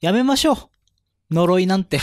やめましょう。呪いなんて。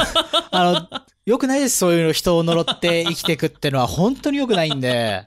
あの、良くないです。そういう人を呪って生きていくってのは本当に良くないんで。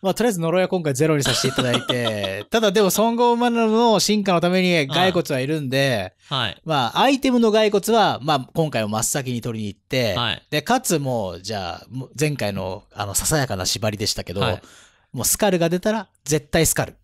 まあ、とりあえず呪いは今回ゼロにさせていただいて、ただでも、孫悟マナの進化のために骸骨はいるんで、はい。まあ、アイテムの骸骨は、まあ、今回も真っ先に取りに行って、はい。で、かつもう、じゃあ、前回の、あの、ささやかな縛りでしたけど、はいもうスカルが出たら、絶対スカル。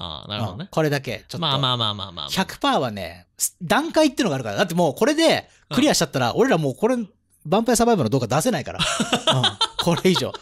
ああ、なるほどね。うんこれだけ、ちょっと。まあまあまあまあまあ、まあ。100%はね、す段階っていうのがあるから。だってもうこれでクリアしちゃったら、俺らもうこれ、ヴァンパイアサバイバーの動画出せないから。うんこれ以上。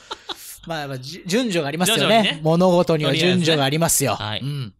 まあ、順序がありますよね。物事には順序がありますよ。はいうん。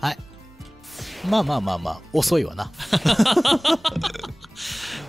はい。まあまあまあまあ、遅いわな。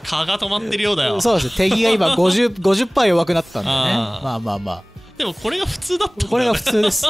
蚊が止まってるようだよ。そうです。敵が今50、50%弱くなったんでね。まあまあまでもこれが普通だったんだあ。これが普通です。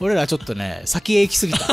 俺らちょっとね、先へ行き過ぎた。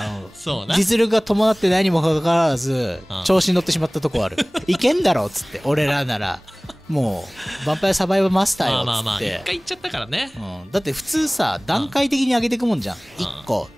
あのそうね。実力が伴ってないにもかかわらずうん調子に乗ってしまったとこある いけんだろっつって俺らならもうヴァンパイアサバイバーマスターよまあまあまあ、っつって一回行っちゃったからね。うん、だって普通さ段階的に上げていくもんじゃん1個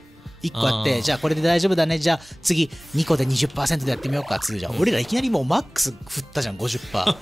1個あっうんてじゃあこれで大丈夫だね。じゃあ次2個で20%でやってみようか。っつうじゃん。俺らいきなりもうマックス振ったじゃん50%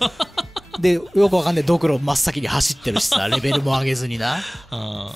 でよくわかんない。ドクロ真っ先に走ってるしさ レベルも上げずにな。うん。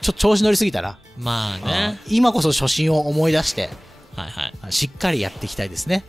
ちょ調子乗りすぎたな、まあね。うん。今こそ初心を思い出して。はいはい。しっかりやっていきたいですね。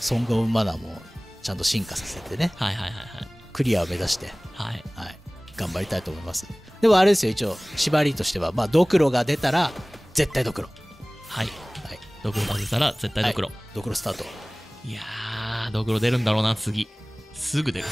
ソング・オブ・マナーもちゃんと進化させてね、はいはいはいはい。クリアを目指して、はい。はい、頑張りたいと思います。でもあれですよ、一応、縛りとしては、まあ、ドクロが出たら、絶対ドクロ。はい。はい。ドクロが出たら絶対ドクロ。ドクロスタート。い、やー、ドクロ出るんだろうな、次。すぐ出る。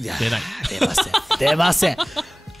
いや出ない。出ません。出ません。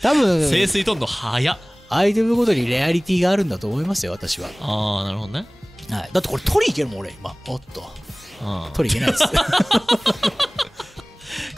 多分、清水トンド早っ。アイテムごとにレアリティがあるんだと思いますよ、私は。あー、なるほどね。はい、だってこれ取りいけるもん、俺、今。おっと。うん。取りいけないです。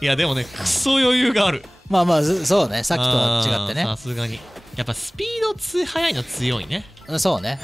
いや、でもね、クソ余裕がある。まあまあ、ずそうね、さっきとは違ってねさ。すがに。やっぱスピードつ速いの強いね。うんそうね。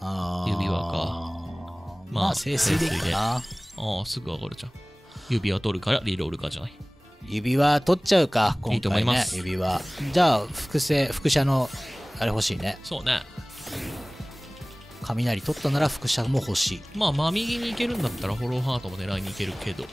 指輪かまあ、まあ清水でいいかな。ああ、すぐ上がるじゃん。指輪取るからリロールかじゃない？指輪取っちゃうか、今回ね。いいと思います指輪。じゃあ、複製、複写の、あれ欲しいね。そうね。雷取ったなら複写も欲しい。まあ、真右に行けるんだったらフォローハートも狙いに行けるけど、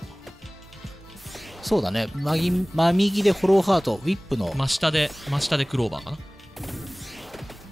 そうだね。まぎ真右でフォローハート、ウィップの、真下で、真下でクローバーかな。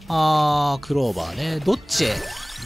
あー、クローバーね。どっちへ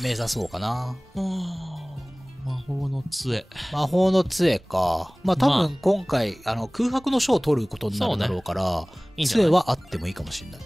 目指そうかな。魔法の杖。魔法の杖か。まあ多ま分今回、あの空白の書を取ることになるだろうから、いいんじゃない？杖はあってもいいかもしれない。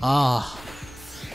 ああ。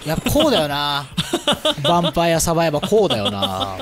いや、こうだよな。ヴァンパイアサバイバーこうだよな。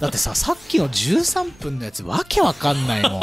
だってさ、さっきの13分のやつわけわかんないもん。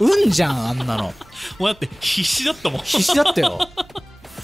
うんじゃん、あんなの。もうだって必死だったもん。必死だったよ。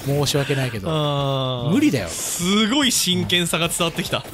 申し訳ないけど。無理だよ。すごい真剣さが伝わってきた。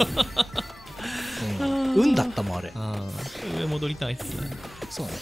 うん、運だったもん、あれ。上戻りたいっすね。そうね。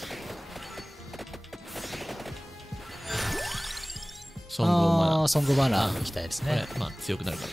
ソングオブマナーソングバナー行きたいですね。まあ強くなるか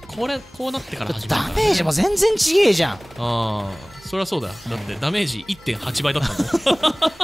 らこれこうなってから始めるダからメージも全然ちげえじゃん。ああそりゃそうだよだってダメージ1.8倍だったもん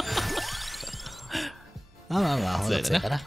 まあまあまあ、ほそうだよねど強いかな。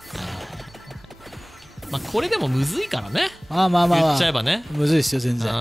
まあこれでもむずいからね。まあまあまあまあ、言っちゃえばね。むずいっすよ、全然。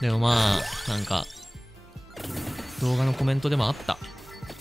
でもまあなんか動画のコメントでもあった。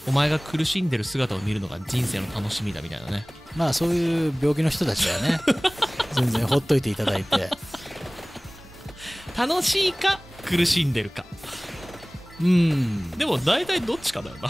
お前が苦しんでる姿を見るのが人生の楽しみだみたいなね。まあそういう病気の人たちはね、全然ほっといていただいて。楽しいか苦しんでるかうん。でも大体どっちかだよな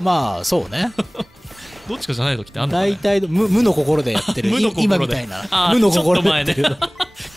まあそうね。どっちかじゃない時ってあんのか、ね、大体無無の心でやってる。無の心で今みたいなあ。ー無の心でやってるちょっ。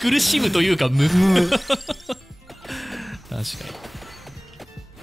苦しむというか無無確かに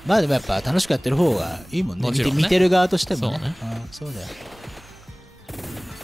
まあでもやっぱ楽しくやってる方がいいもんね。見て見てる側としてもね。そうねうんそうだよ。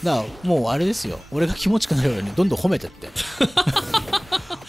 だからもうあれですよ。俺が気持ちよくなるようにどんどん褒めてって。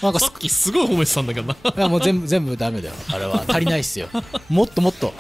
なんかすさっきすごい褒めてたんだけどな。いやもう全部全部ダメだよ。あれは。足りないっすよ。もっともっと。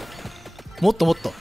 もっともっと。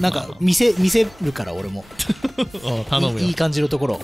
なんか見せ見せるから俺も。うん頼むよ。いいいい感じのところ。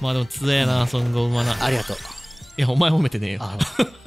まあでも強えな、ソングオブマナー。いありがとう。や、お前褒めてねえよ。あ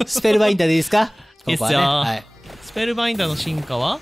スペルバインダーでいいですか？いいっすよ。はね。はい。スペルバインダーの進化は？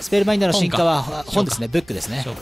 スペルバインダーの進化は本ですね。ブックですね。はい、ま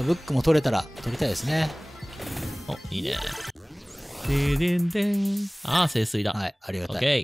あ、ブックも取れたら取りたいですねおいいね。ででんでん。ああ清水だ、はいありがたい。オッケー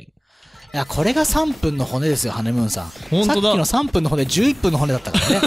いやこれが3分の骨ですよハネムーンさん。本当だ。さっきの3分の骨11分の骨だったからね。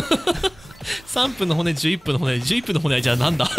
3分の骨11分の骨。11分の骨はじゃあなんだ？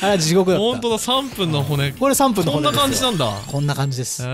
あれは地獄だった。本当だ3分の骨。これ3分のこんな感じなんだ。こんな感じです、へー。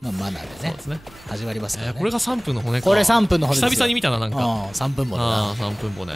まあ、マナーでね。そうですね。始まりますからね、えーこれが3分の骨か。これ3分の骨ですよ。久々に見たななんか。うん3分骨だああ3分骨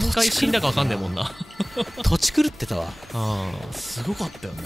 何回死んだか分かんねえもんな。土地狂ってたわ。ああすごかったよね。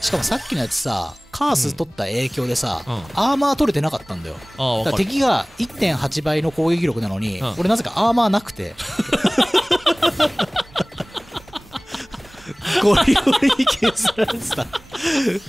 しかもさっきのやつさカース取った影響でさ、うん。アーマー取れてなかったんだよ。だからああ分かる敵が1.8倍の攻撃力なのに、うん。俺なぜかアーマーなくて。ゴリゴリに削られてた。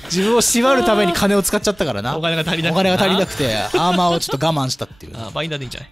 自分を縛るために金を使っちゃったからな。お金が足りなくてお金が足りなくてアーマーをちょっと我慢したっていうあバインダーでいいんじゃない？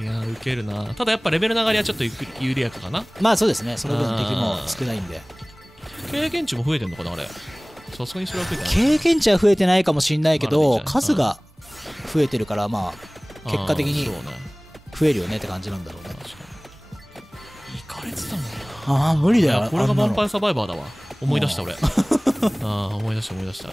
いやーウケるな。ただやっぱレベルの上がりはちょっとゆっくり有利役かな。まあそうですね。その分敵も少ないんで。経験値も増えてんのかなあれ。さすがにそれは増えてない。経験値は増えてないかもしんないけどまだいいんじゃない数が増えてるからまあ結果的に増えるよねって感じなんだろうね。確かに。いかれてたもんな。ああ無理いだよ。やこれがヴァンパイアサバイバーだわ。思い出した俺。ああ思い出した思い出した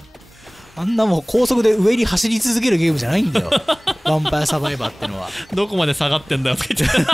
あんなもう高速で上に走り続けるゲームじゃないんだよ。ヴァンパイアサバイバーってのは。どこまで下がってんだよとか言って。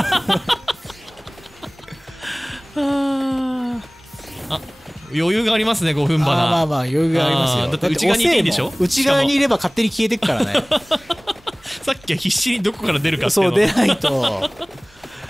ああ余裕がありますね5分まあまあ花まあ余裕がありますよ。だって内側にいていいん。でしょ内側にいれば勝手に消えてくからね。さっきは必死にどこから出るかっていうそうの出ないと。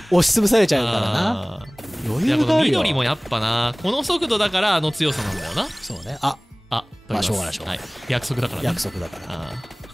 押しつぶされちゃうからな。余裕があるよ。緑もやっぱな。この速度だからあの強さなんだよな。そうね。ああまあしょうがないしょうがはい、約束だからね。約束だから。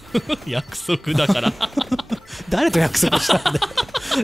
約束だから。誰と約束したんだよ。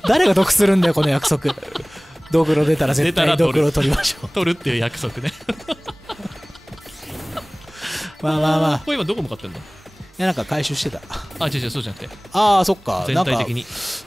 誰が得するんだよこの約束。ドクロ出たら絶対ドクロ取りましょう。取るっていう約束ね。まあまあまあ。これ今どこ向かってんの？いやなんか回収してた。あ違う違うそうじゃなくて。ああそっか。全体的に。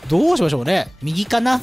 どうしましょうね。右かな？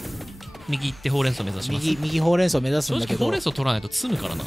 右行ってほうれん草目指します。右右ほうれん草目指す正んだけど。直ほうれん草取らないと積むからな。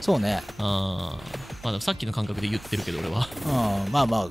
そうね。あーまあさっきの感覚で言ってるけど俺は。うんまあま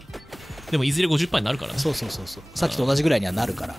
でもいずれ50%になるからね。あそうそうそうそう。さっきと同じぐらいにはなるから。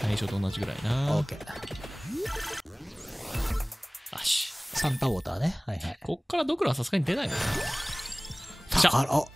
最初と同じぐらいな。OK よし。サンタウォーターね。はいはい。こっからドクロはさすがに出ないもんなしゃ宝お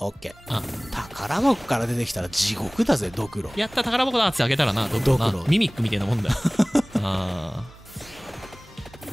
オッケーあ。宝箱から出てきたら地獄だぜドクロ。やった宝箱だってあげたらなドクロミミックみたいなもんだ。よ あー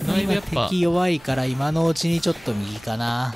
だいぶやっぱ敵弱いから今のうちにちょっと右かな。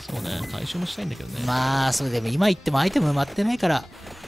そうね回収もしたいんだけどね。まあそうでも今言ってもアイテム埋まってないから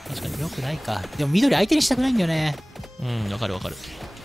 確かに。よくないか。でも緑相手にしたくないんだよね。うんわかるわかる。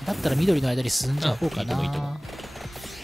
だったら緑の間に進んじゃおうかな。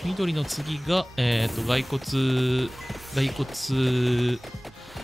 緑の次がえっ、と骸骨骸骨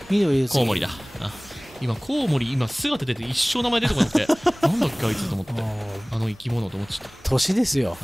緑の次。コウモリだ。あ今コウモリ今姿出て一生名前出てこなくて なんだっけあいつと思って。あの生き物と思っちゃっ年ですよ。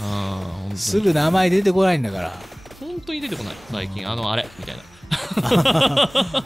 すぐ名前出てこないんだから。本当に出てこない。最近あのあれみたいな。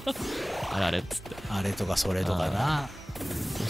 あれあれっつって。あれとかそれとかな。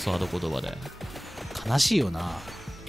教わる言葉で。悲しいよな。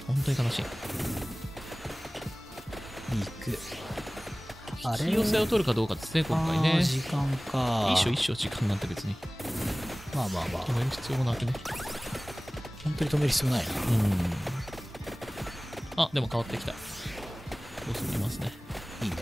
本当に悲しい。肉。あれ引き寄せを取るかどうかですね今回あね。ー時間か。いいっしょいいっしょ時間なんて別にまあまあまあ。止める必要もなくね。本当に止める必要ないな。うん。あでも変わってきた。どうするいますね。いいね。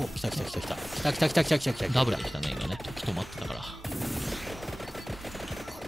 お来た来た来た来た。来た来た来た来た来た来た来た。ダブルできたね今ね。時止まってたから。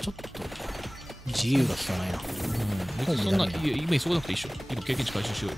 ちょっと自由が利かないな。うん。そんな今急がなくていいっしょ。今経験値回収しようよ。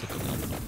せっかくなんだから。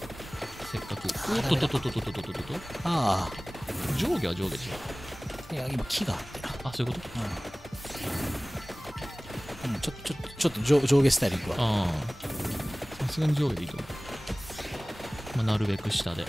せっかく。おっとっとっとっとっとっとっとっと。あ上下は上下でしあいや今木があってな。ょあそういうこと？うん、うん、ちょちょちょっと上上下スタイルいくわ。ああ。さすがに上下でいいと思う。まあなるべく下で。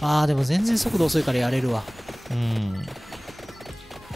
ああでも全然速度遅いからやれるわ。うん。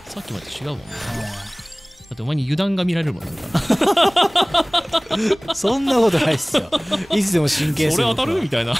さっきまで違うもんね。だってお前に油断が見られるもんなんか。う んそんなことないっすよ。いつでも神経それ当たる？僕みたいな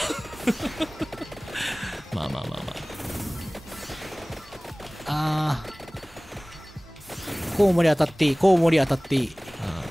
コウモリ当たっていいコウモリ当たっていい。あ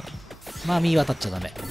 まあミーは当たっちゃダメ。ー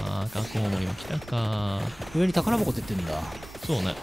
ああ赤コウモリも来たか。上に宝箱って言ってんだ。そうね。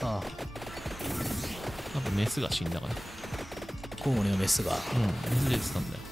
あ多分メスが死んだかな。コウモリのメスが。うんメス出てたんだよ。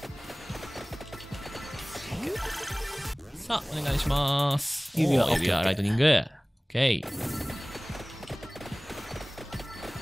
さあお願いします。指輪。指輪ライトニング。オッケーこ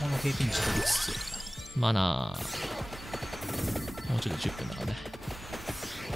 の経験値取りつつ。マナーもうちょっと10分だからね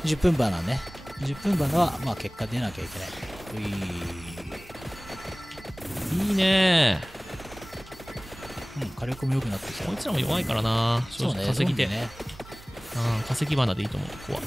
10分バナね。10分バナは、まあ結果出なきゃいけない。ういいいねうん、火力も良くなってきたこい。つらも弱いからな正そうね、直稼ぎて、ね。うん化石花でいいと思うここは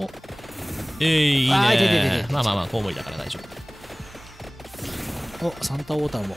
おえー、いいねまあまあまあコウモリだから大丈夫お、サンタウォーターも。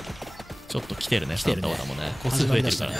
ちょっと来てるね来てるね。もね。個数増えてるから。ね。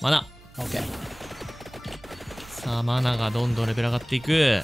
マナ。オッケー。さあマナがどんどんレベル上がっていく。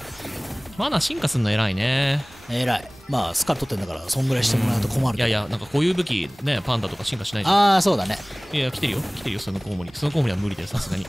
マナ進化すんの偉いね。偉い。まあ、スカル取ってんだから、そんぐらいしてもらうと困るいやいやなんかこういう武器ねパンダとか進化しないじゃん。ああ、そうだね。いや来てるよ。来てるよそのコウモリ。そのコウモリは無理だよさすがに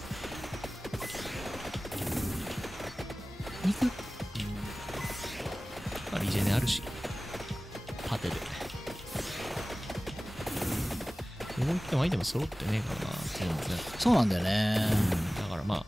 揃ってねえからな全然そうなんだよね。うんだからまあ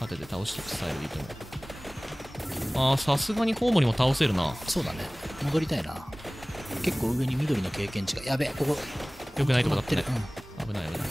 パテで倒していくスタイルでいいと思うあーさすがにコウモリも倒せるなそうだね。戻りたいな。結構上に緑の経験値が。やべえ、ここ。よくないとこだったね止まってる危ない危ない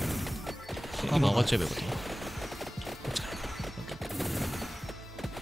うん今上がっちゃえばよかったなこっちから。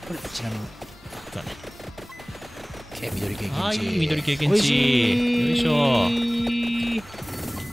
これ、ちなみに。だね OK 緑経験値。あーいい緑経験値よいしょ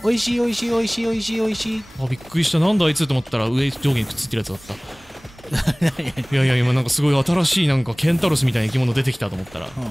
おいしいおいしいおいしいおいしいおいしい。あびっくりしたなんだあいつと思ったら上上下にくっついてるやつだった いやいや今なんかすごい新しいなんかケンタロスみたいな生き物出てきたと思ったらうん。あ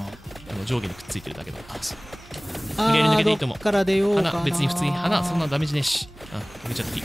の上下にくっついてるだけだあ、そう。無理やり抜けていいと思うから出よう。花別に普通に花そんなダメージねえしあ抜けちゃっていい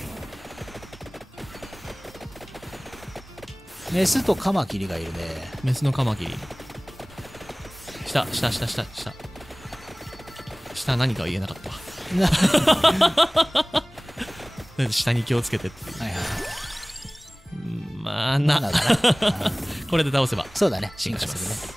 メスとカマキリがいるね。メスのカマキリ下下下下下下何かは言えなかった下に気をつけてっていうはいはい。うんまあなな。これで倒せばそうだね。進進化。します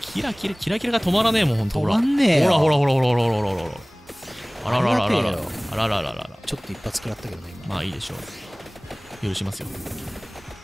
キラキラキラキラが止まらねえもんほんとほら止まんねえよほらほらほらほらほらほらほらほらあららららららららららちょっと一発食らったけどね、今。まあいいでしょう許しますよ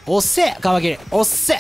おっせカマキリおっせ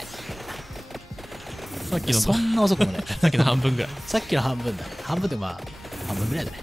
さっきのそんな遅くもない。さっきの半分ぐらいさっきの半分だ。半分でまあ、半分ぐらいだね。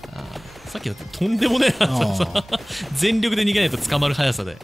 さっきだってとんでもねえ速さあ。全力で逃げないと捕まる速さで。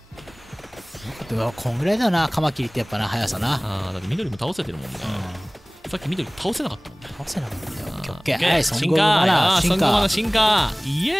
でもこんぐらいだよな、カマキリってやっぱな、速さな。ああだって緑も倒せてるもんね。うん。さっき緑倒せなかったもんね。倒せなかったよ。オッケー。進化。進化。進化。イエ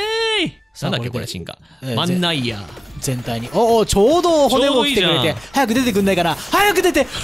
ーイ。なんだっけこれ進化。えーマンナイヤー。全体に。おお、ちょうど骨も来てくれて。早く出てくんないかな。早く出て。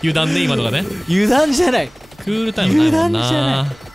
油断ね今のがね。油断じゃない。クールタイム油断じゃなない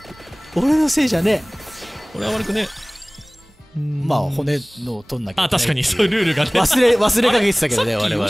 俺のせいじゃねこれは悪くねえ。まあ、骨の取んなきゃいけないあ確かにそういうルールがね忘れ、忘れかけてたけどね、我々。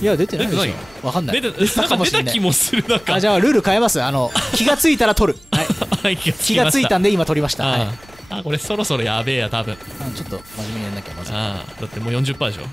いや、出てないでしょ。わかんない。出たなんか出た気もするなんかあ、じゃあ、ルール変えます。あの、気がついたら取る。はい。はい気がついたんで今取りました。はい。あこれそろそろやべえや多分あちょっと真面目にやんなきゃまずい。だってもう40%でしょうん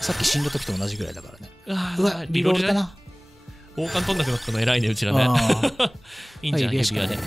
さっき死んだ時と同じぐらいだからね。うわうわ、リロールかな。王冠取んなくなったの偉いねうちらね。あ いいんじゃんはい指輪で。指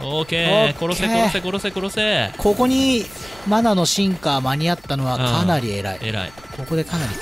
オーケーオッケー。殺せ殺せ殺せ殺せ。ここにマナの進化間に合ったのはかなり偉い。偉い。ここでかなり。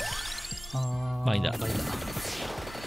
あー。まあいいんだまあいいんだ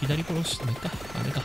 左殺してもいいか。ダメか。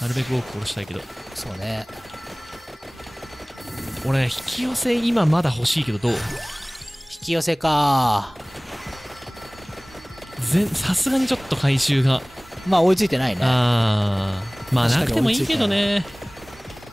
なるべく多く殺したいけど。そうね。俺引き寄せ今まだ欲しいけどどう？引き寄せか。ぜさすがにちょっと回収が。まあ追いついてないね。あー。まあなくてもいいけどね。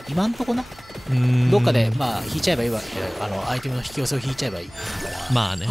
今んとこな。うーん。どっかで、まあ引いちゃえばいいわけあの、アイテムの引き寄せを引いちゃえばいいから。まあね。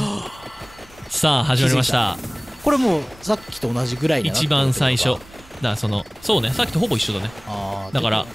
さあ始まりました。これもうさっきと同じぐらい一る番最初かだからそのそうねさっきとほぼ一緒だね。あーだからさ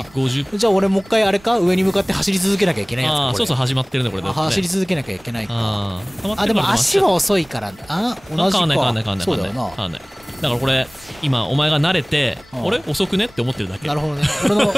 っき50じゃあ俺もう一回あれか？上に向かって走り続けなきゃいけないやつああそうそう始まってるねこれだあって走り続けなきゃいけないか。ああでも足は遅いからあ同じか。変わんない変わんない変わんないそうだよな。変わんない。だからこれ今お前が慣れてうん。あれ遅くねって思ってるだけ。なるほどね。俺の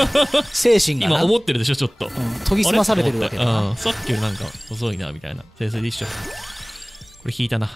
精神がな。今思ってるでしょちょっと。うん研ぎ澄まされてるわけだ。なうんさっきよりなんか遅いなみたいな。先生で一緒。れ引いたな。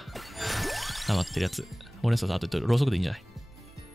溜まってるやつ。ほうれん草とあとろうそくでいいんじゃない？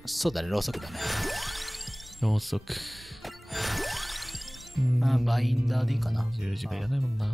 そうだね、ろうそくだね。ろうそく。まあバインダーでいいかな十字がいらないもんな。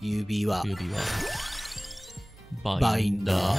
指輪、指輪。バインダー、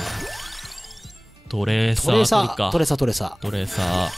トレーサトレーサー、トレーサー、トレーサー。トレーサー。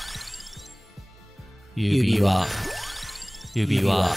指輪。指輪。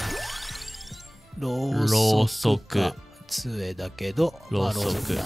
ろろううそく。杖だけど、ろうそく。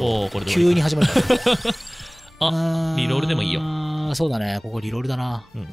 おっと、急に始まる。あリロールでもいいよよ。そうだね、ここリロールだな。うん。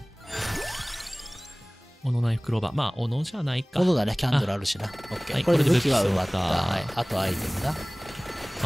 斧ナイフクローバー。まあ、斧じゃないか。今度だね、キャンドルあるしな。オッケー。はいこれで武器はまった。はい。あとアイテムだ。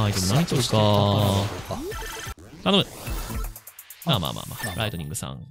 アイテム何取るか。頼む。まあまあまあままあまあ。あライトニングさん。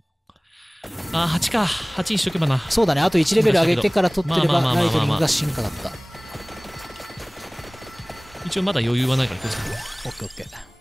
あー、8か。8にしとけばな。そうだね、あと1レベル上げてから取ってれば、ライトニングが進化だった。一応まだ余裕はないから気をつけてね。オッケーオッケー。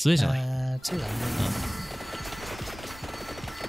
杖じゃない。えー杖だね。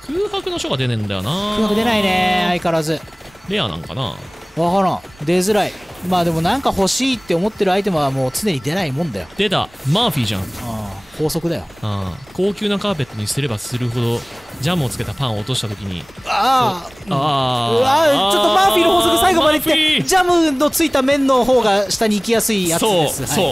空白の書が出ねえんだよな。うまく出ないね、相変わらず。レアなんかな。わからん。出づらい。まあでもなんか欲しいって思ってるアイテムはもう常に出ないもんだよ。出た。マーフィーじゃん。ああ、法則だよ。あー高級なカーペットにすればするほど、ジャムをつけたパンを落としたときに、ああ、あうわーちょっとマーフィーの法則最後まで言って、ジャムのついた面の方が下に行きやすいやつです。そうは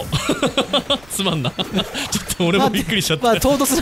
い。つまんな。ちょっと俺もびっくりしちゃった。まあ、唐突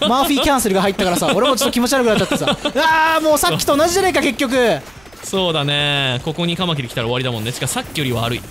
なマーフィーキャンセルが入ったからさ、俺もちょっと気持ち悪くなっちゃってさ、ああ、もうさっきと同じじゃないか、結局。そうだね。ここにカマキリ来たら終わりだもんね。しかもさっきよりは悪い。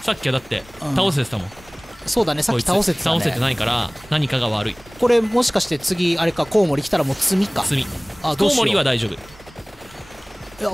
さっきはだってうん倒せてたもん。そうだね、さっき倒せてた、ね。倒せてないから何かが悪い。これ、もしかして次、あれか、コウモリ来たらもう罪か？罪。あ、どうしよう。コウモリは大丈夫。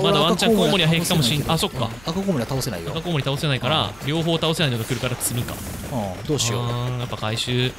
まだワンチャンコウモリは平気かもしん俺あそっか赤コウモリは倒せないよ。赤コウモリ倒せないから、両方倒せないのが来るから罪か。うん、どうしよう。やっぱ回収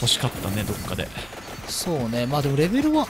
欲しかったね、どっかで。そうね、まあでもレベルは、あ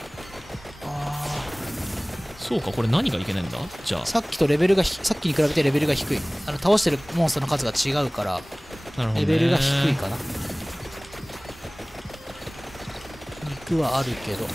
そうか、これ何がいけないんだ？じゃーさっきとレベルがひ、さっきに比べてレベルが低い。あの倒してるモンスターの数が違うから、あ、なるほど、ね。レベルが低いかな。肉はあるけど、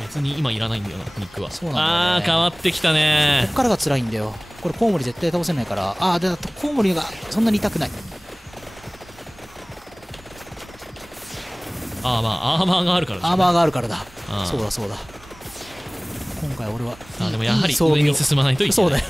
別に今いらないんだよな、肉は。そうなんだよねあー、変わってきたこねっ。からが辛いんだよ。これコウモリ絶対倒せないから、ああ、で、コウモリがそんなに痛くない。あー、まあ、アーマーがあるからでしょアーマーがあるからだ。そうだそうだ。今回俺は。あーでもやはり上に進まないといけない。そうだよ。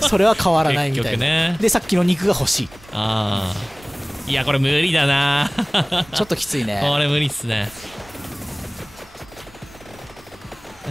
それは変わらないみたいな。ね。で、さっきの肉が欲しい。あー。いや、これ無理だな。ちょっときついね。これ無理っすね。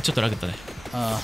ちょっとラグったね。あ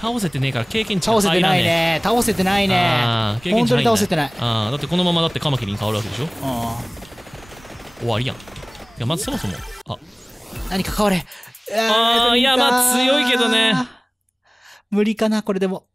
倒せてねえから経験値倒せてない入らね。倒せてないね本当に倒せてない。ああだってこのままだってカマキリに変わるわけでしょ？あ終わりやんいやまずそもそも何か変われ。あーいやまあ強いけどね。無理かな、これでも。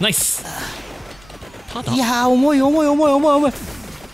ナイスただいやー、重い重い重い重い重い。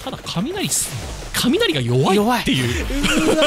ただ雷っす雷が弱いっていう これでも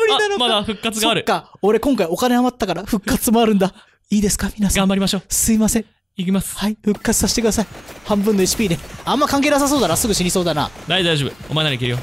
無理なのまだ復活があるそっか。俺今回お金余ったから復活もあるんだ。いいですか皆さん。頑張りましょうすいません。いきますはい、復活させてください。半分の HP で。あんま関係なさそうだな。すぐ死にそうだな。大丈夫お前ならいけるよ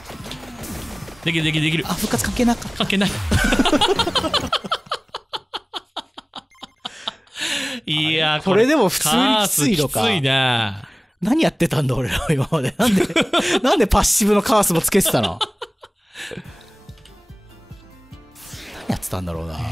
できるできるできるあ、復活関係なか。関係ない いやーこれでも普通にきついのかきついね何やってたんだ俺らは今まで。なんで、なんでパッシブのカースもつけてたの？何やってたんだろうな。ね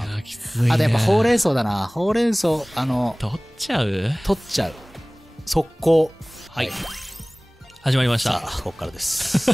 あ、でもほうれん草だな。ほうれん草、あの、取っちゃう？取っちゃう。速攻。はい始まりましたここからです。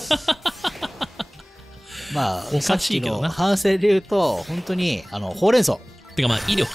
まあ、おかしいけどな反省で言うと、本当に、あの、ほうれん草。てかまあ威力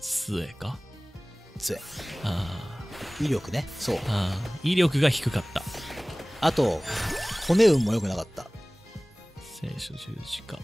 杖か？杖あ威力ね。そうー。あー威力が低かったあと、骨運も良くなかった。聖書十字架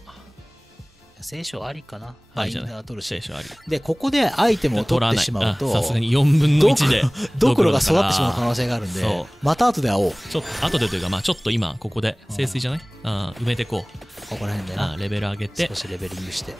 聖書ありかな？ありじゃない。ー取るし聖書あり。で、ここでアイテムを取ってしまうあと、さすがに4分の1でドクロが育ってしまう可能性があるんで。そ、また後で会おう。ちょっと後でというかまあちょっと今ここでうん清水じゃない？あー埋めてこう。ここら辺でな。レベル上げて。少しレベリングして。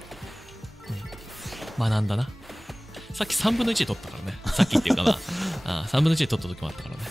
学んだな。さっき3分の1で取ったからね。さっきっていうかまあ あー3分の1で取った時もあったからね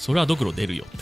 それはドクロ出るよ。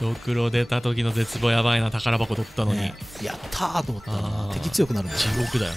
ドクロ出た時の絶望やばいな宝箱取ったのに、ね。やったーと思ったら敵強くなるんだよ。地獄だよ。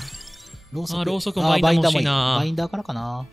ろうそくあろうそくあバインダーも欲しいバインダーな。バインダーからかな。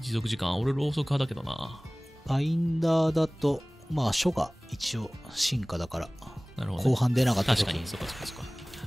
持続時間。俺ろうそく派だけどな。バインダーだとまあ書が一応進化だからなるほど、ね、後半出なかった時確かに。そっかそっかそっか。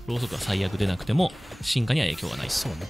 ろうそくは最悪出なくても進化には影響がない。そうね。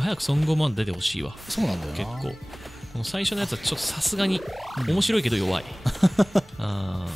早くソングマン出てほしいわ。そうなんだよな。結構この最初のやつはちょっとさすがに面白いけど弱い、あ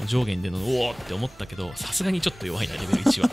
ー。上下に出るのおおって思ったけどさすがにちょっと弱いなレベル1は。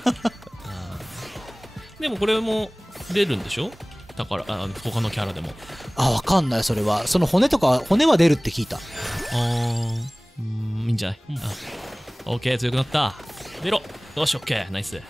でもこれも出るんでしょ？だからあ他のキャラでも。あわかんないそれは。その骨とか骨は出るって聞いた。あー。うーんいいんじゃない、うん。あ。オッケー強くなった。出ろ。よしオッケーナイス。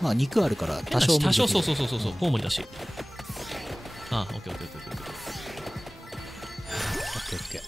まあ肉あるから多多少少無理できるそうそうそうそうそう。コウモリだし。あオッケーオッケーオッケーオッケーオッケーオッケー。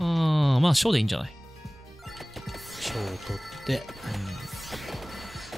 うーんまあショーでいいんじゃない？賞を取って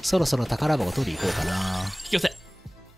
そろそろ宝箱取り行こうかな。引き寄せ。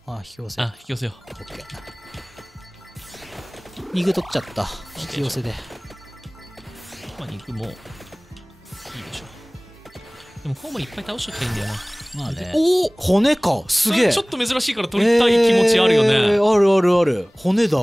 あ引き寄せ。あ引き寄せよオッケー。肉取っちゃった。引き寄せで。まあ肉もいいでしょでもコウモリいっぱい倒しときたいんだよな。まあね。おお骨か。すげえ。ちょっと珍しいから取りたい気持ちあるよね、えーあるあるある。骨だ。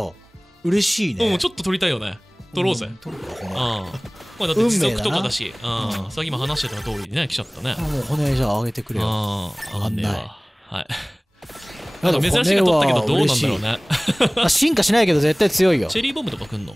嬉しいね。うんちょっと取りたいよね取ろうぜ、ん取るか骨うん。これだって持続とかだし。うん。うんさっきも話してた通りにね来ちゃったね。あもう骨じゃああげてくれよ。ああ上がんない。はい。やだ珍しいが取ったけどどうなんだろうね。まあ進化しないけど 絶対強いよ。チェリーボムとか来んの？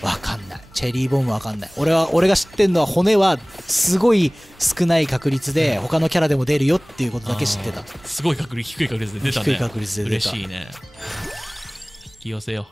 わかんない。チェリーボムわかんない。俺は俺が知ってんのは骨はすごい少ない確率で他のキャラでも出るよっていうことだけ知ってた。すごい確率低い確率で出たね。低い確率で出た。嬉しいね。引き寄せよ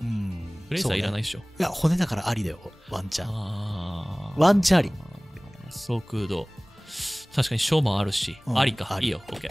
うんフレーザーいらないいっしょ。いや骨だからありだよワンチャンワンチャンあり。速度確かに書もあるし、うんありか。あり。いいよ。OK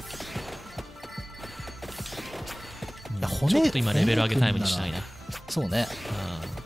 骨ちょっと今レベル上げタイムにしたいな。そうね。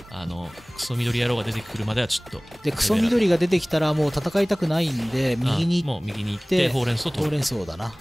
うん。あのクソ緑野郎が出てくるまではちょっとでクソ緑が出てきたらもう戦いたくないんで右にうんもう右に行っでてほうれん草取る。ほうれん草だな。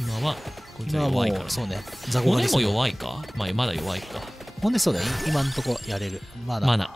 今はこいつ今は弱いから、ね、うそうね。ザコが骨も弱いか？まあまだ弱いか。骨そうだよ。今んとこやれる。まだ。マナ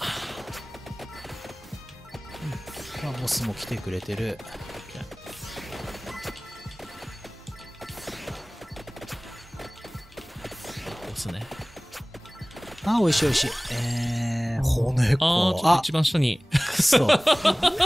まあモスも来てくれてる。押すね。あ美味しい美味しい。えー、骨か。あーちょっとあ一番下にくそ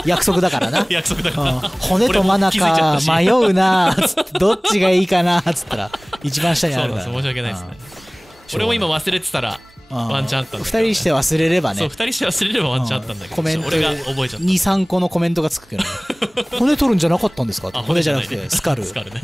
約束だからな。約束だかうん。ら骨とマナ俺も気づいちゃったしか迷うなどっちがいいかなつったら一番下にあるから申し訳ないですね。うん。俺も今忘れてたらうん。ワンチャンあったんだけど二人して忘れればそうね二人して忘れればワンチャンあったんだけど。コメント俺が覚えちゃった。23個のコメントがつくけどね。骨取るんじゃなかったんですか？骨じゃなくねてスカル。スカル ね。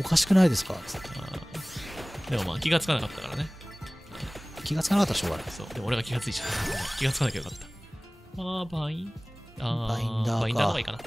おかしくないですか？つって。でもまあ気がつかなかったからね気がつかなかったらしょうがない。そう。でも俺が気がついちゃった。気がつかなきゃよかった。あーバイン。あバインダーか。バインダーの方がいいかな。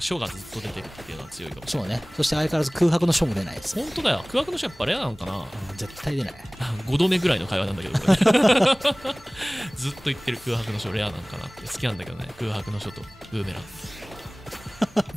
ショーがずっと出てるっていうのは強いかもそうね。そして相変わらず空白の書も出ないです。本当だよ。空白のショーやっぱレアなのかな。うん絶対出ない。5度目ぐらいの会話なんだけど。ずっと言ってる空白の書レアなんかなって。好きなんだけどね。空白の書とブーメラン。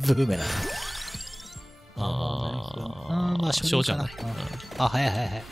ブーメラン。ああーまあ書書じゃなじゃない。い、あ早い早い早い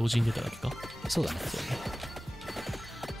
同時に出ただけか？そうだね。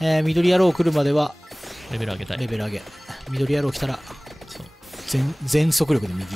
えー、緑野郎来るまではレベル上げたい。レベル上げ。緑野郎来たらそう。全全速力で右。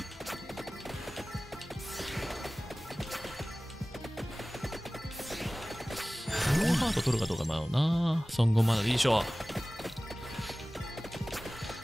ハート取るかどうか迷うな。ソングまだいいでしょ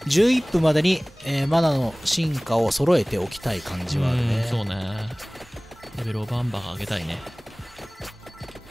11分までに、えーマナの進化を揃えておきたい感じはあるうんねそうね。レベルをバンバン上げたいね。引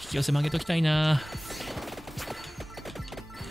き寄せ曲げときたいな。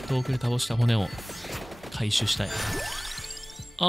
遠くで倒した骨を回収したい。あ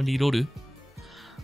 ー。リロール？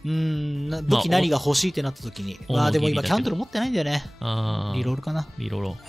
うーん武器何が欲しいってなった時に、おまあでも今キャンドル持ってないんだよね。リロールかな。リロール。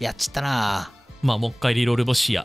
やっちったな。まあもう一回リロールも視野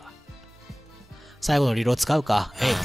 最後のリロー使うか。えい。引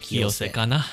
き寄せかな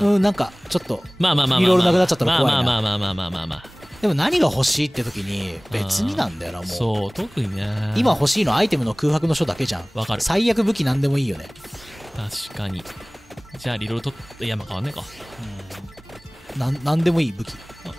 うん。なんかちょっとまあまあまあまあまあ。リロールなくなっちゃったら怖いな。まあまあまあまあまあまあまあでも何が欲しいって時に別になんだよなもう。そう特にね。今欲しいのはアイテムの空白の書だけじゃん。わかる。最悪武器なんでもいいよね。確かに。じゃあリロール取っていやまあ変わん。ねえかなんなんでもいい武器。ま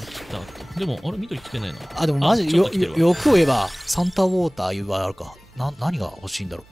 あ来た。とでもあれ緑来てないなあ、でもマジよよ欲を言えば、サンタウォーター言えばあるか。な、何が欲しいんだろ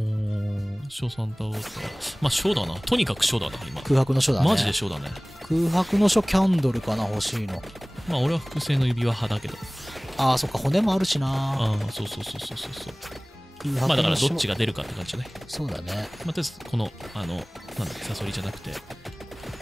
う。おーショーサンタウォーターまあショーだなとにかくショーだな今空白の書だね。マジでショーだね空白の書キャンドルかな、欲しいの。まあ俺は複製の指輪派だけどああ、そっか、骨もあるしな。ああそうそうそうそうそうそうまあだからどっちが出るかって感じじゃないそうだね。まあ、とりあえずこのあのなんだっけサソリじゃなくて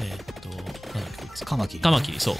えーっとなんだっけこいつカマキリ。カマキリそう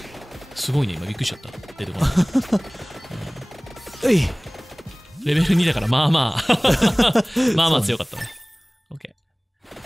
すごいね今びっくりしちゃった出てこない ういレベル2だからまあまあ。まあまあ強かったね。OK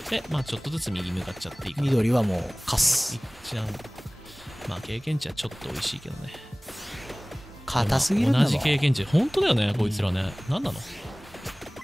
でまあちょっとずつ右向かっちゃっていいかな。緑はもうカス。一覧まあ経験値はちょっと美味しいけどね。硬すぎるんだ同じ経験値。本当だよねこいつらね、何なの？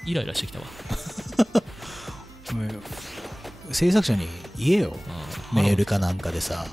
イライラしてきたわ。うん制作者に言えよ。メールかなんかでさ、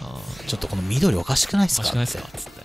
ちょっとこの緑おかしくないっすか？おかしくないっつって。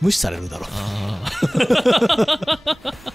無視されるだろ。あ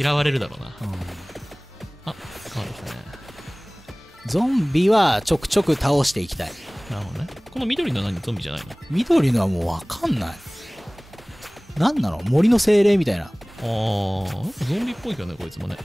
嫌われるだろうな。うん。変わるですね。ゾンビはちょくちょく倒していきたい。なるほどね。この緑の何？ゾンビじゃないの？緑のはもうわかんない。なんなの？森の精霊みたいな。ああゾンビっぽいけどねこいつもね。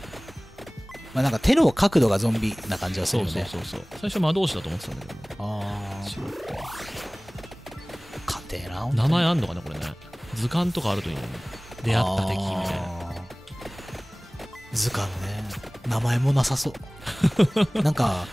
まあ、なんか手の角度がゾンビな感じはすそうるよね。そうそうそう最初魔導士だと思ってたんだけどね。ああ、違った。わ家庭な。名前あんのかなこれね。図鑑とかあるといいのに。出会った敵みたいな図鑑ね。名前もなさそう。なんか、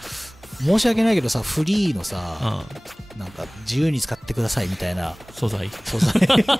申し訳ないけどさ、フリーのさ、あなんか自由に使ってくださいみたいなあ素材。素材、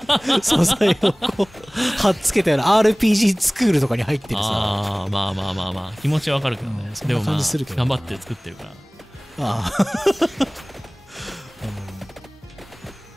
素材をこう、貼っつけたような RPG スクールとかに入ってるさ、ああまあまあまあまあ。気持ちはわかるけどね、うんでもまあ感じするけどな頑張って作ってるから。ああ。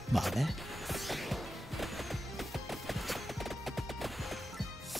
うん。まあね。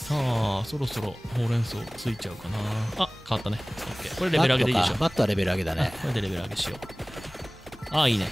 さあそろそろほうれん草ついちゃうかな。あ変わったね。OK これレベル上げでいいでしょ。バットか。バットはレベル上げだね。これでレベル上げしよう。ああいいね。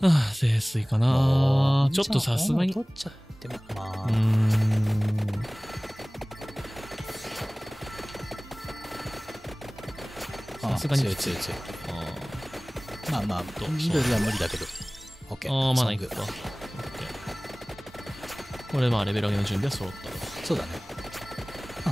ああ清水かな。ちょっとさすがに。う取っちゃってもまあーん。あさすがに。強い強い強い。あまあまあ緑は無理だけど。オッケーー。あーまだいくかこれまあレベル上げの準備は揃った。とそうだね。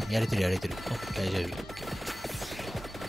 うん、やれてるやれてる。大丈夫。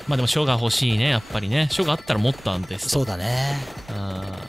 まあでも書が欲しいねやっぱりね書があったらもっと安定するそうだね。あ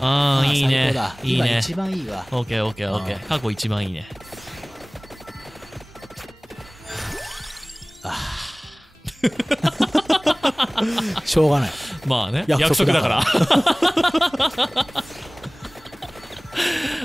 ーあーいいねいいね今一番いいわ。オッケーオッケーオッケあー過去一番いいね しょうがない。まあね約約束束だから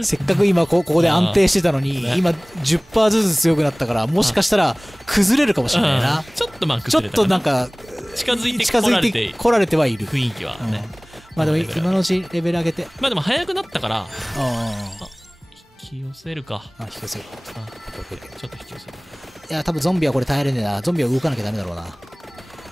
せっかく今こここで安定してたのに、ね今10%ずつ強くなったから、もしかしたら崩れるかもしれないなうん。ちょっとまあちょっとなんか、近づいて近こられてづいて来られてはいる。雰囲気はね、まあでも今のうちレベル上げて。まあでも早くなったからあ引き寄せるかあ、引き寄せる。ちょっと引き寄せるいや、多分ゾンビはこれ耐えれねえな。ゾンビは動かなきゃダメだろうな。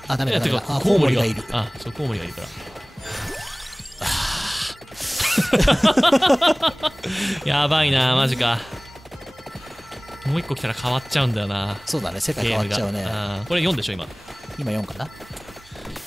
あ、ダメだダメだ。あ、コウモリがいる。あそうコウモリがいるから やばいなマジか。もう一個来たら変わっちゃうんだよな。そうだね、世界変わっちゃうね。これ4でしょ今？今4かな？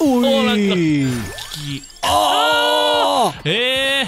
おーなんいきあえ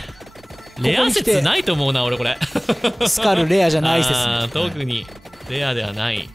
ー、レア説ないと思うな俺これ。ースカルレアじゃない説ね。特に。レアではない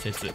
説。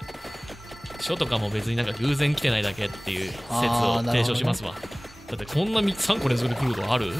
書とかも別になんか偶然来てないだけっていう説を提唱しますわ、だってこんな3個連続で来ることある？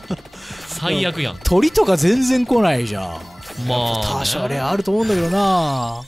最悪やん。鳥とか全然来ないじゃん。まあね。多少レアあると思うんだけどな。あ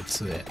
ー強え。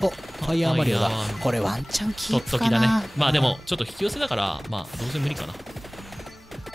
お、ファイヤーマリオだ。これワンチャンキープかな。だね。まあでもちょっと引き寄せだからまあどうせ無理かな。う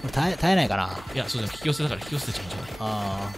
ん耐え耐えないかな。いやそうじゃん引き寄せだから引き寄せちゃうんじゃない。あ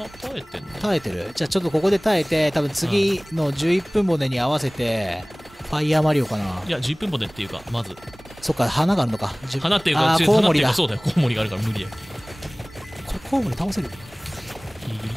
あ耐えてんの？ー耐えてる。じゃあちょっとここで耐えて、多分次の11分骨に合わせて、ファイヤーマリオかな。いや10分骨っていうかまず。そっか、花があるのか。花っていうかあコウモリだ。そうだよ。コウモリがあるから無理だよこれコウモリ倒せる？ギリギ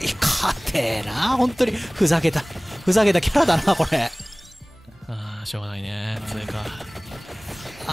リ。いかてえな。本当にふざけたふざけたキャラだなこれ。ああしょうがないね。それか。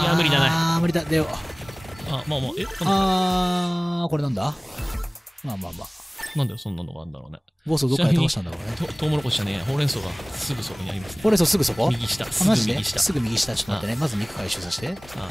いや無理だね。あー無理だ。でも。あまあまあえあーこれなんだ？まあまあまあ。なんでそんなのがあるんだろうねボスをどっかに倒したんだろうね。とトウモロコシじゃねえほうれん草がすぐそこにありますね。ほうれん草すぐそこ？右下。あすぐ右下。すぐ右下。ちょっと待ってね。まず肉回収させて。あ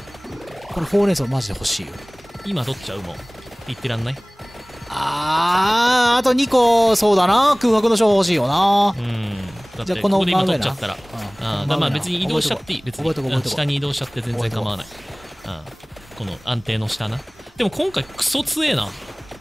これほうれん草マジで欲しいよ。今取っちゃうもん。言ってらんない？あー、あと2個、そうだな。空白の書欲しいよな。うん。じゃあこの真上な。取っちゃったら。うん。あーだまあ別に移動しちゃっていい。別に。下に移動しちゃって全然構わない。この安定の下な。でも今回クソ強えな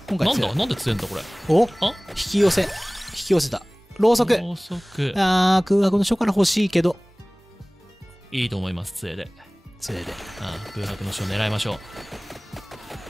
今回なんだ？なんで強えんだこれ？お？あ？引き寄せ。引き寄せた。ろうそく。ろうそくあー、空白の書から欲しいけど。いいと思います杖で杖で。あー空白の書狙いましょう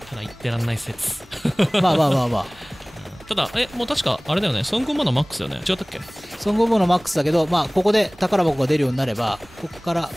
ただ言ってらんない説 まあまあまあまあ。ただえもう確かあれだよね孫悟まだマックスだよね違ったっけ？ソングオブのマックスだけど、まあ、ここで宝箱が出るようになれば、ここから、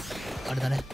あれだね。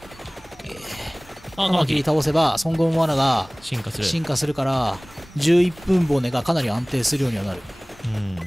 カマキリ倒せば、ソングオブマナが進化する。進化するから、11分骨がかなり安定するようにはなる。うん。な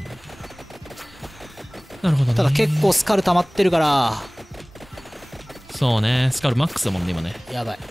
るほどね。ただ結構スカル溜まってるから、そうね。スカルマックスだもんね今ね。やばい。よ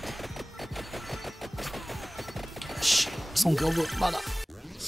し、ソングオブマナ。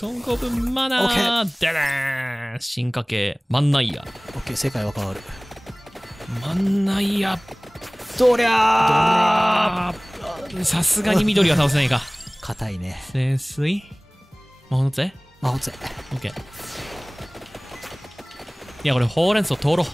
孫悟分マナー。ダダーン。進化系マンナイヤオッケー、世界は変わる。マンナイヤどりゃーさすがに緑は倒せないか。硬いね。潜水？魔法の杖？魔法杖。オッケー。いやこれほうれん草通ろう。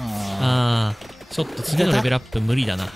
ああーちょっと次のレベルアップ無理だな。ー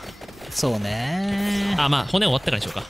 そうね。あまあ骨終わってからにしようか。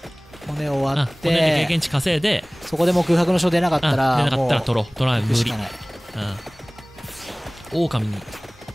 骨終わっあ骨で経て、験値稼いでそこでもう空白の書出なかったあら、出なかったら取ろう。取らない無理。うん。狼に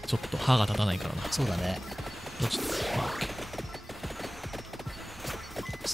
ちょっと歯が立たないからな。そうだね。どっちまあオッケー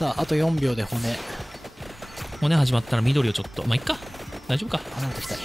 さあ、あと4秒で骨。骨始まったら緑をちょっとまあいっか大丈夫か離れてきたい。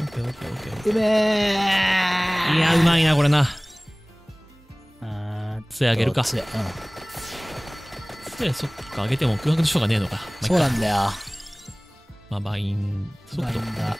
オッケーオッケーオッケーオッケうめーーいやうまいなこれなあー杖あげるか杖うん。でそっかあげても空白の書がねえのかまあそうなんだよ。まあバインそっかバインダー。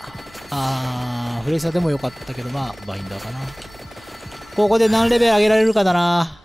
あー、ブレーサーでもよかったけど、まあ、バインダーかな。ここで何レベル上げられるかだな。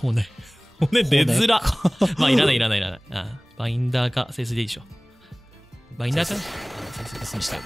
骨骨出づら。まあいらないいらないいらない。あバインダーか聖水でいいでしょ。バインダーか？なあ聖水にした。うオ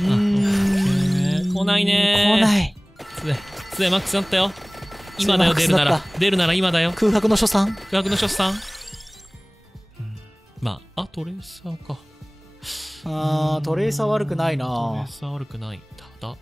ッケー来ないね。ー来ない。杖杖マックスになったよ。今だよ出るなら。出るなら今だよ。空白の書さん空白の書さん、うん。まああトレーサーか。あー、トレーサー悪くないトレなー。サー悪くない。ただ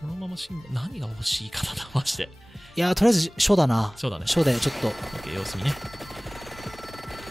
このまま死んだ何が欲しいかだなマジでいやー、とりあえず書だな。そうだね。書でちょっと。オッケー様子見ね。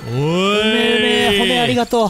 おうめえうめえ骨ありがとう。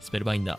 スペルバインダー。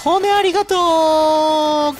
骨ありがと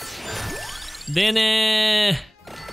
う。でね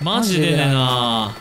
ー。マジでねえな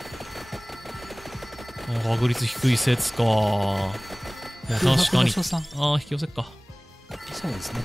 確率低い説か。確かに。ああ引き寄せっか。そうですね。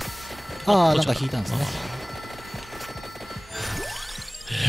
ああ、なんか引いたんですね。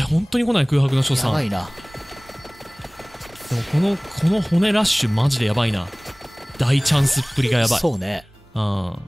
えー、本当に来ない空白の書さんでやばいな。もこのこの骨ラッシュマジでやばいな大チャンスっぷりがやばいそうね。うんも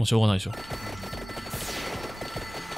うしょうがないでしょ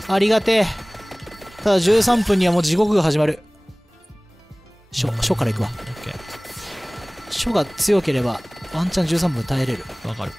ありがてえ。ただ13分にはもう地獄が始まる。書、書から行くわ。オッケ書が強ければ、ワンチャン13分耐えれる。ーわかる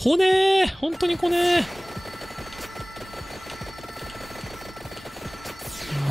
骨ー本当に骨ー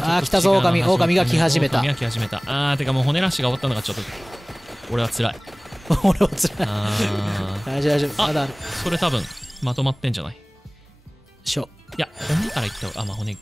あー来たぞ狼狼が来始めた狼が来始めたあーてかもう骨ラッシュが終わったのがちょっと俺は辛い 俺はつらい。あ大丈夫大丈夫。あまだある。ーそれ多分まとまってんじゃない？書。いや骨からいったあまあ骨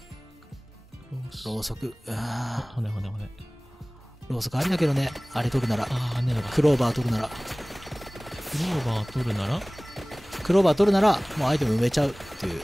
ろうそく。あ骨骨骨ーろうそくありだけどね。あれ取るなら。ああねえのかクローバー取るなら。クローバー取るなら？クローバー取るなら、もうアイテム埋めちゃうっていう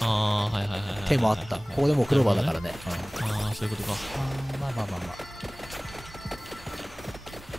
ああはいはいはいはい手もあった。ここでもうクローバーだからね。うんああそういうことかあーまあまあまあまあ。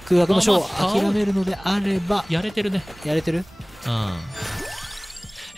空白の書を諦めるのであれば、やれてるねやれてる？うん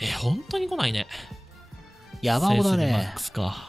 え本当に来ないね山尾だセースでマッねク。スか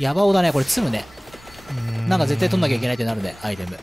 山尾だね。これ積むね。うなんか絶対取んなきゃいけないってなるね、アイテム。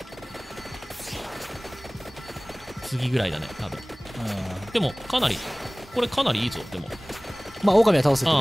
次ぐらいだね多分うん。でもかなりこれかなりいいぞでもまあ、狼は倒せてる。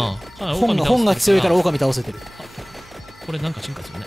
本が、本が強いからあ狼倒せてる。これなんか進化するね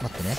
待ってね。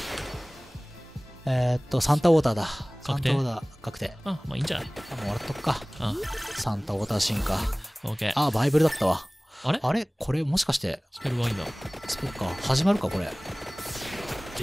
えー、っと、サンタウォーターだ。確定サンタオーダー確定。あ、まあいいんじゃない？あ、もらっとくか。あ、サンタオーダー進化。オッケー。あ、バイブルだったわ。あれ？あれ？これもしかして、スペルがいいんだ。スペッカー始まるかこれ。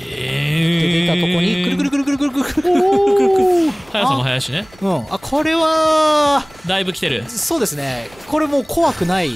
出たとこにくるくるくるくるくるくるくる速さも速いしねうんあこれはだいぶ来てるそうですねこれもう怖くない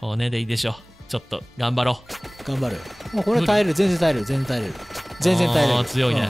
骨でいいでしょちょっと頑張ろう頑張るもうこれ耐える全然耐える全然耐える全然耐える強いね、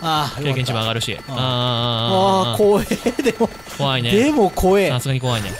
ああ経験値も上がるし、ああ怖えでも怖いねでも怖えさすがに怖いね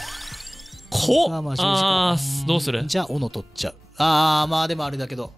こああどうするじゃあ斧取っちゃうああまあでもあれだけど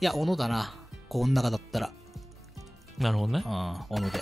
いや、斧だな。こん中だったら。なるほどねう。ん、斧で。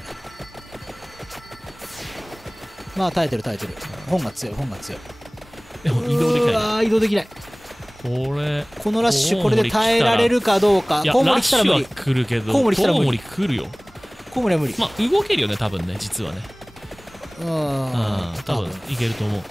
まあ、耐えてる耐えてる。本が強い、本が強い。でも移動できないね。うわー移動できない。これ。このラッシュ、これで耐えられるかどうか。コウモリ来たら無理。来るけど、コウモリ来たら無理コウモリ来るよ。コウモリは無理。まあ、動けるよね、多分ね、実はね。うん、うん、多分いけると思う。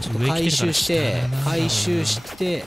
ちょっと回収して、回収しして、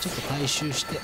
ちょっと回収して、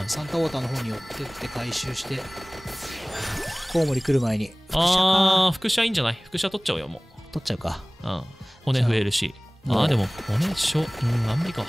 うんサンタウォーターの方に寄ってって回収して、コウモリ来る前に、副車かあー、副車いいんじゃない？副車取っちゃおうよ、も取っちゃうか。う。うん。骨増えるし。ああでも、骨しょ、うん、あんまりか。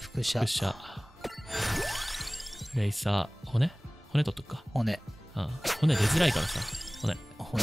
副車副、車。レイサー、骨？骨取っとくか。骨、うん。骨出づらいからさ。骨、骨。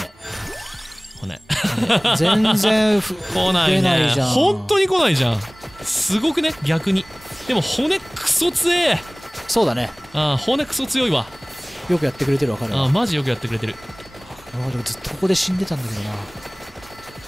骨。骨全然ふ来ないじゃん。本当に来ないじゃん。すごくね？逆に。でも骨クソ強え。そうだね。あー骨クソ強いわ。よくやってくれてるわ、彼は。あーマジよくやってくれてる。あでもずっとここで死んでたんだけどな。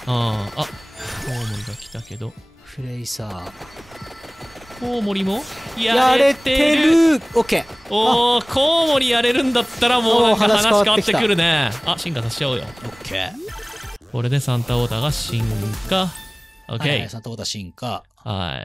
あーあコウモリが来たけど。フレイサー。コウモリも？ややれれててる。るオッケー。おおコウモリやれるんだったらもうなんか話話変わってくるね。あ進化させちゃおうよ。オッケー。これでサンタオーダーが進化。オッケーはいはい、サンタウォーター進化。は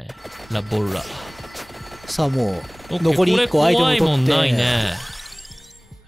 い。ラボラ。さあもう、残り1個こアイテムをれ怖いもん取って。ないね。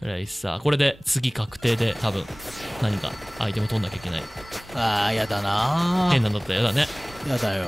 レイサーこれで次確定で多分何かアイテム取んなきゃいけない。ああ、やだな。変なんだったらやだね。ー。やだよ。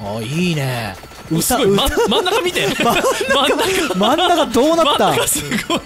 あいいね。歌、すごい、ま歌、、真ん中見て。真ん中。真ん中どうなった？真ん中すごい。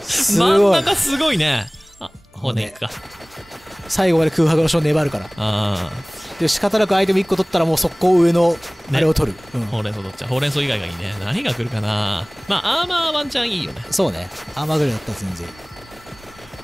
す真ん。中すごいね。あ骨か最後まで空白の書粘るから。あで、仕方なくアイテム1個取ったらもう速攻上の、あれを取る。うん。あほうれん草取っちゃう。ほうれん草以外がいいね。何が来るかな。まあアーマーワンチャンいいよね。そうね。甘ぐらいだったら全然。いい。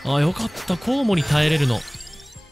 あよかった。コウモリ耐えれるの。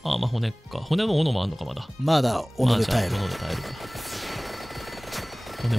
あまあ骨か。骨も斧もあんのかまだ。まだ、斧で耐えるあじゃあ。斧で耐える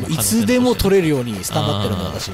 か。いつでもる。取れるようにスタンバってるんだ、あー。私。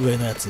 上のやつ。い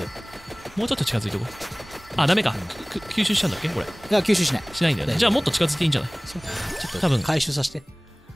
もうちょっと近づいてこうあダメかく吸収しちゃうんだっけ？これや、吸収しない。しないんだよねじゃあもっと近づいていいんじゃない？ちょっと、多分回収させて。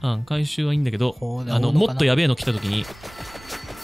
うん、回収はいいんだけどあの、もっとやべえの来た時に、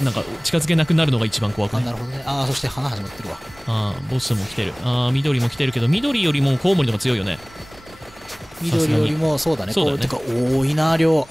なんか近づけなくなるのが一番怖くあ、ね。なるほどね。ああ、そして花始まってるわ。ああ、ボスも来てる。ああ、緑も来てるけど、緑よりもコウモリの方が強いよね。緑よりも、そうだね。そうだねか、多いな、量。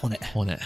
骨。骨。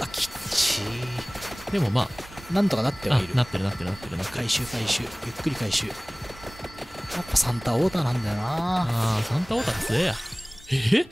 あ、きっちでもまー。なんとかなってはいる。なってるなってるなってるなってる。回収回収。ゆっくり回収。やっぱサンタオーターなんだよな。ああ、サンタオータ強えや。え？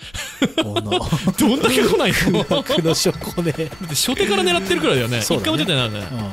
この、どんだけ来ないの？だ空白の証拠ね。って初手から狙ってるくらいだよね。一回も出てないよね。うん。ま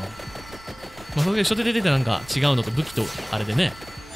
あ、それで初手で出てなんか違うのと武器とあれでね、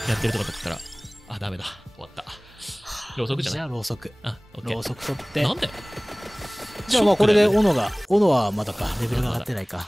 やってるとかだったら、あ、ダメだ。終わった。ろうそくじゃじない？ゃあろうそく。ろうー。そく取ってな。んで？じゃあまあこれで斧が、斧はまだか。レベルが上がってないか。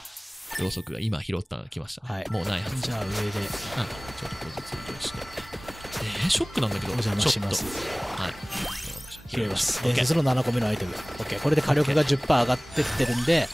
ろうそくが今拾ったのが来ましたね。はいもうないはず。じゃあ上でうん、ちょっとずつ移動して。えー、ショックなんだけど、お邪魔しますはい。拾います。オッケー伝説の7個目のアイテム。OK。これで火力が10%上がってってるんで、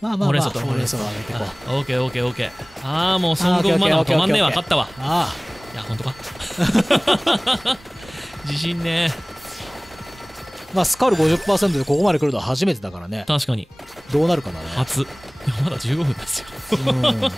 まあまあまあ、ほうれん草を上げていこう。ケーオーケーオーケー。ああ、もうソングオブマナーも止まんねえわ。勝ったわ。あいや、ほんとか？自信ねあ。まあスカル50%でここまで来るのは初めてだからね。確かに。どうなるかだね。初。まだ15分ですよ。うん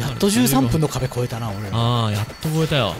やっと13分の壁越えたな、俺ら。ああ、やっと覚えたよ。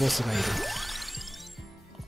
ボスがいる。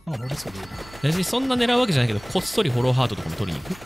あ、ほうれん草でいいな。別にそんな狙うわけじゃないけど、こっそりフォローハートとかも取りに行く。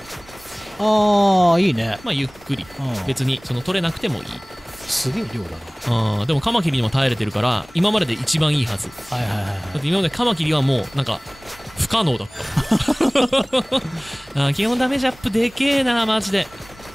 ああ、いいね。まあ、ゆっくり。うん別に、その取れなくてもいい。すげえ量だな。うん。でもカマキリにも耐えれてるから今までで一番いいはず。はいはいはいはい。だって今までカマキリはもうなんか不可能だった。あー基本ダメージアップでけえなマジで。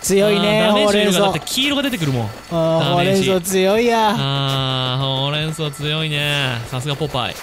強いねダメージがだって黄色が出てくるもん。あーほうれん草強いや。あーほうれん草強いね。さすがポパイ。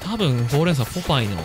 多分ほうれん草ポパイの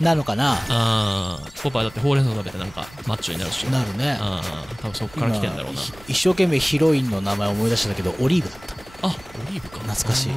なのかな？あー。ポパイだってほうれん草食べてなんかマッチョになるっし。ょなるね。あー多分そっから来てんだろうな。一生懸命ヒロインの名前を思い出したけどオリーブだった。あオリーブか。懐かしい。よ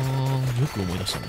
く思い出したね。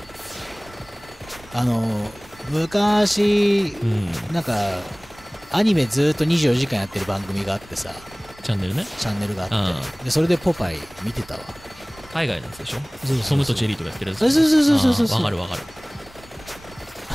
あの昔うん。なんかアニメずーっと24時間やってる番組があってさ。チャンネルね。チャンネルがああって。でそれでポパイ見てたわ。海外のやつでしょ？そうソムとチェリーとかやってるやつ。そうそうそうそうそうわかるわかる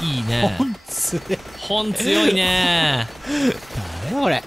いいね。ほんつれ本強いね。だよこれ？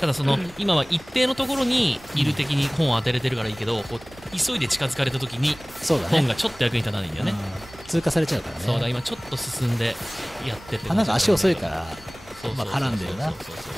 ただその今は一定のところにいる敵に本を当てれてるからいいけどこう急いで近づかれた時にそうだね。本がちょっと役に立たないんだよね。うん。通過されちゃうからね。そうだ今ちょっと進んでやっててあなんか足遅いからそうまあ絡んでるなそう。そうそうそう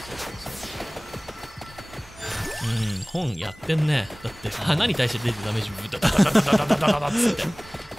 うん本やってんね。だって花に対して出てるダメージブダダダダダダダダダダっつって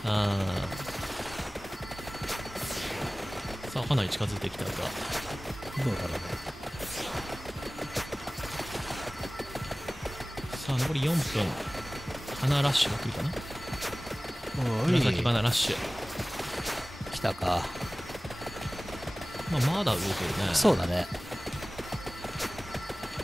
あーさあかなり近づいてきたがどうだろうねさあ残り4分。花ラッシュが来るかな。紫花ラッシュ。来たか。まあまだ動けるね。そうだね。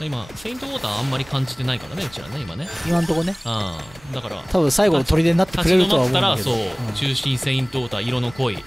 今セイントウォーターあんまり感じてないからねうちらね今ね。今んとこね。ああだから多分最後の砦になってくれるとは思うんだけど。そう、ん中心セイントウォーター色の濃い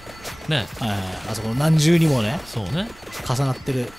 ね。あそこの何重にもねそうね。重なってる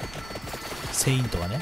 セイントがね。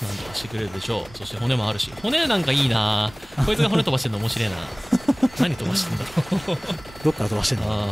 なんとかしてくれるでしょう。そして骨もあるし。骨なんかいいな。こいつが骨飛ばしてるの面白いな。何飛ばしてんだろう。どっから飛ばしてんの？ああ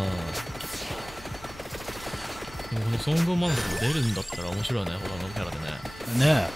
でもこのソングオブマンとかも出るんだったら面白いね。他のキャラでね。ね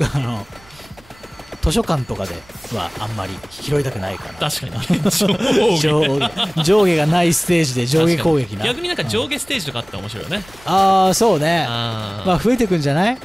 え。あの図書館とかではあんまり拾いたくないから。確かに。上下。上下。上下がないステージで上下攻撃な。逆になんか上下下ステージとかあったら面白いよね、ああそうね。まあ増えてくんじゃない？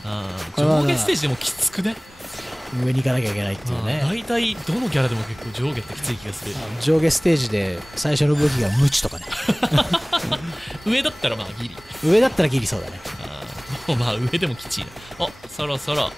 上下ステージでもきつくね。上に行かなきゃいけないっていうね。大体どのキャラでも結構上下ってきつい気がする。上下ステージで最初の武器がムチとかね。上だったらまあギリ。上だったらギリそうだね。もまあ上でもきちいな。おそろそろ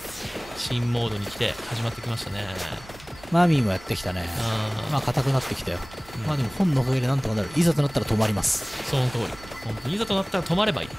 新モードに来て始まってきましたね。マミーもやってきたね。まあ硬くなってきたよ。うん。まあでも本のおかげでなんとかなる。いざとなったら止まります。その通り本当に。いざとなったら止まればいい。うん。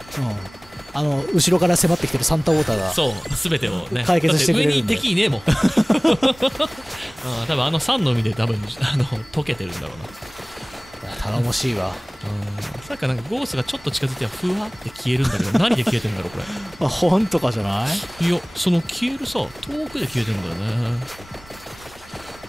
あの後ろから迫ってきてるサンタウォーターが。そう。全てをね。解決してくれる上に敵いねえもん。うん。多分あの3の海で多分あの溶けてるんだろうな頼もしいわ。うん。さっきからなんかゴースがちょっと近づいてはふわって消えるんだけど 何で消えてるんだろうこれ？あ本とかじゃない？いやその消えるさ遠くで消えてんだよね。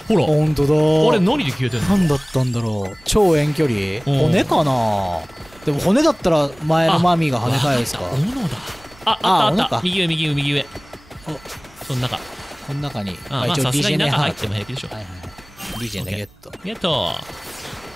ほら。本当だ。あれ何で消えてんの？何だったんだろう？超遠距離？うん。骨かな？でも骨だったら前のマミーが跳ね返すか。斧だ。ああったあった。右上右上右上。その中。この中に。あまあさすがに中入ってもはい平気でしょ。はいリージェンだゲット。ゲット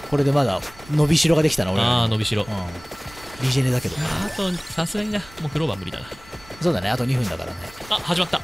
これでまだ伸びしろができたな俺ああ伸びしろ。うん。リージェネだけど。ああとさすがになもうクローバー無理だな。そうだねあと2分だからね。あ始まった。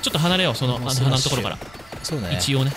ちょっと離れようそのあの花のところから。そうだね。一応ね。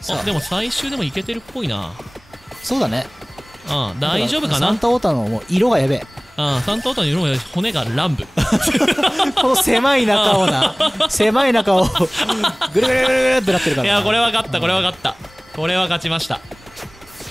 さあ。あでも最終でもいけてるっぽいな。そうだね。あ大丈夫かな？サンタオータのもう色がやべえあサンタオータの色も骨が乱舞。この狭い中をな。狭い中をぐるぐるぐるぐるってなってるからいやこれは勝ったこれは勝ったこれは勝ちました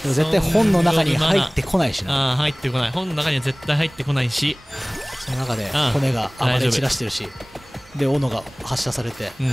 絶対本の中に入ってこないしなああ入ってこない本の中には絶対入ってこないしその中で骨が暴れ散らしてるしで斧が発射されてうん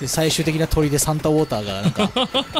で最終的な鳥でサンタウォーターがなんか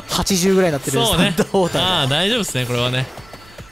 80ぐらいになってるそうねサンタウォーターがああ大丈夫ですねこれはね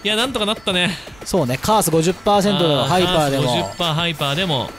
いやなんとかなったね。そうね。カース50%のハイパーでも。50%ハイパーでも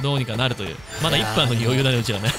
どうにかなるという。まだ1分の余裕だねうちらね。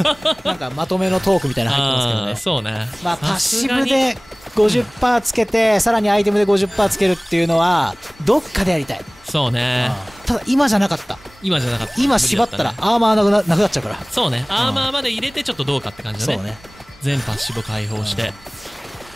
なんかまとめのトークみたいなの入ってますけどね。そうね。まあパッシブで50%つけてさらにアイテムで50%つけるっていうのはどっかでやりたい。そうね。ただ今じゃなかった。今じゃなかった。今縛ったらアーマーなくななくなっちゃうから。そうね。アーマーまで入れてちょっとどうかって感じだね。そうね。全パッシブ解放して。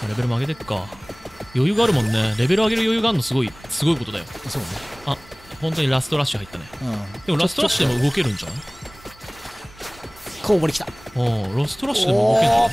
レベルも上げてっか余裕があるもんね。レベル上げる余裕があるのすごいすごいことだよ。そうね。あ本当にラストラッシュ入ったね。うん。でもラストラッシュでも動けるんじゃない？コウモリ来た。うんラストラッシュでも動けるんじゃない？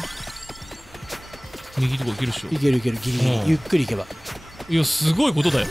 右とかいけるっしょ。いけるいける、ギリギリ。うん。ゆっくり行けば。いやすごいことだよ。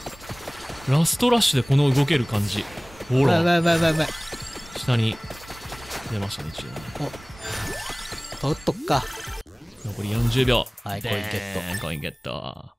ラストラッシュでこの動ける感じ。ほら。下に出ましたね一応ね。取っとくか。残り40秒はいでコインゲットコインゲットは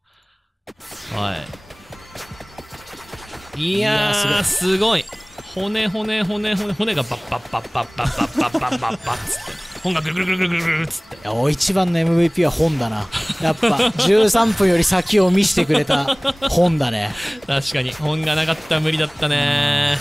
いいいややーーすごい骨骨骨骨骨がバッバッバッバッバッバッバッバッバッバッつって本がぐるぐるぐるぐるぐるっつっていや、お一番の MVP は本だな。やっぱ、13分より先を見せてくれた本だね。確かに本がなかったら無理だったね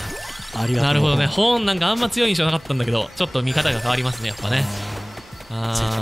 ありがとう。なるほどね本なんかあんま強い印象なかったんだけどちょっと見方が変わりますねやっぱね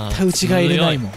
絶対内側入れないもん。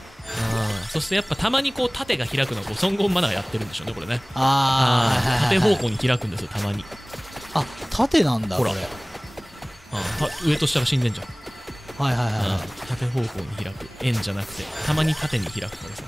そしてやっぱたまにこう縦が開くのをこうソンゴンマナがやってるんでしょうねこれね。あー、あー縦方向に開くんですよたまに。あ、縦なんだ、ほら。これ。あ上と下が死んでんじゃん。はいはいはい縦方向に開く円じゃなくてたまに縦に開くからさ。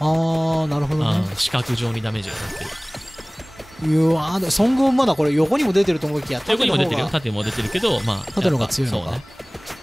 あー、なるほどね。あー四角状にダメージが入ってる。うわーソングまだこれ横にも出てると思いきや、横にも出てるよ。縦縦も出てるけどまあ縦の方が強いのか。そうね。ま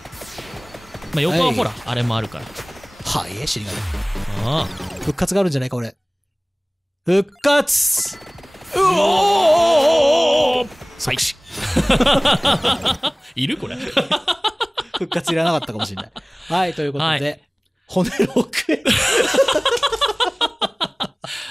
あ横はほらあれもあるからはい、死神。あ復活があるんじゃないか、俺。復活うあおー即死いるこれ復活いらなかったかもしれない。はい、ということで、は骨6円。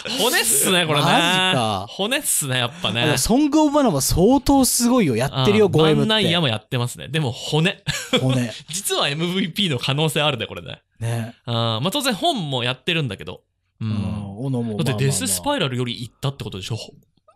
骨っすねこれねマジか骨っすねやっぱあねのソングオブマナも相当すごいよ。やってるよ、あー 5M マンナイヤって。もやってますねでも骨骨。実は MVP の可能性あるねこれねね。あーまあ当然本もやってるんだけどううんん。斧も。だってデススパイイラルよりいったってことでしょ？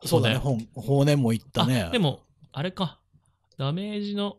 そうだね、本、骨もいったね。あでもあれかダメージの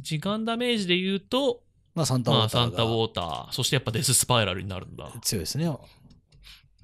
時間ダメージで言うとまあ、サンタウォまあーターが。サンタウォーターそしてやっぱデススパイラルになるんだ強いですね。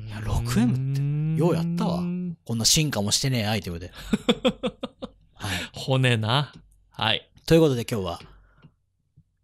いや 6M って。ようやったわ。こんな進化もしてねえアイテムで。はい。骨な。はい。ということで今日は、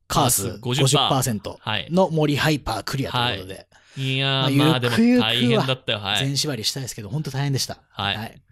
カースカース50%はい。の森ハイパークリアということで、い。やまあーまあでもゆくゆくは大変だったよ。はい。全縛りしたいですけど、本当大変でした。はい。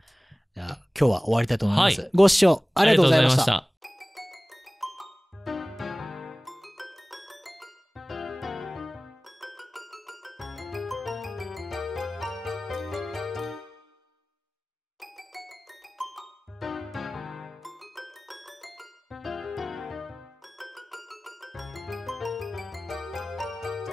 じゃあ今日は終わりたいと思います。はい。ご視聴ありがとうございました。た